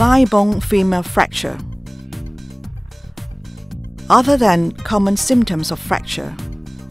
Thigh bone femur fracture. Other than common symptoms of fracture,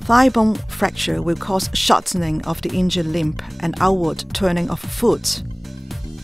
thigh bone fracture will cause shortening of the injured limb and outward turning of foot.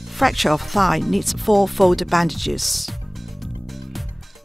Fracture of thigh needs four fold bandages.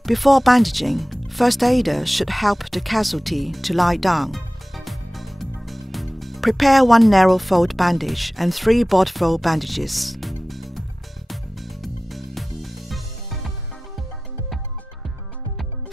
Before bandaging, first aider should help the casualty to lie down. Prepare one narrow fold bandage and three broad fold bandages.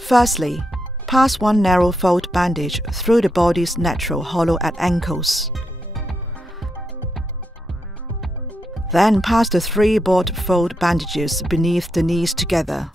Firstly, pass one narrow fold bandage through the body's natural hollow at ankles. Then pass the three broad fold bandages beneath the knees together.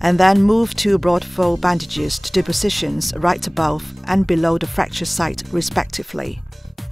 and then move two broad fold bandages to the positions right above and below the fracture site respectively.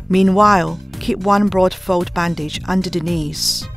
Meanwhile, keep one broad fold bandage under the knees.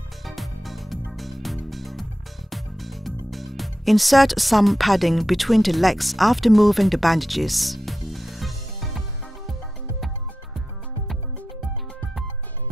Insert some padding between the legs after moving the bandages.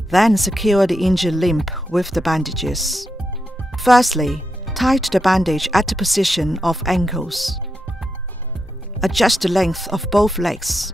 Then secure the injured limb with the bandages. Firstly, Tie the bandage at the position of ankles. Adjust the length of both legs.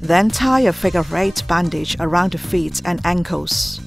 Then tie a figure eight bandage around the feet and ankles.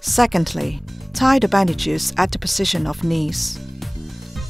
Secondly, tie the bandages at the position of knees,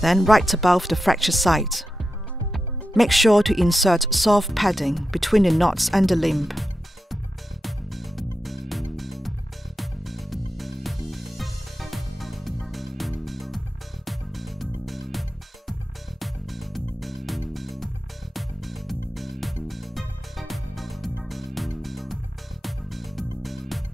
then right above the fracture site. Make sure to insert soft padding between the knots and the limb.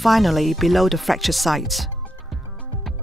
Finally below the fracture site.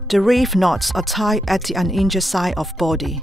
The reef knots are tied at the uninjured side of body.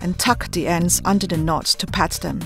And tuck the ends under the knots to pat them.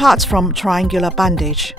Apart from triangular bandage,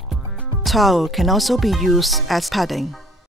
towel can also be used as padding.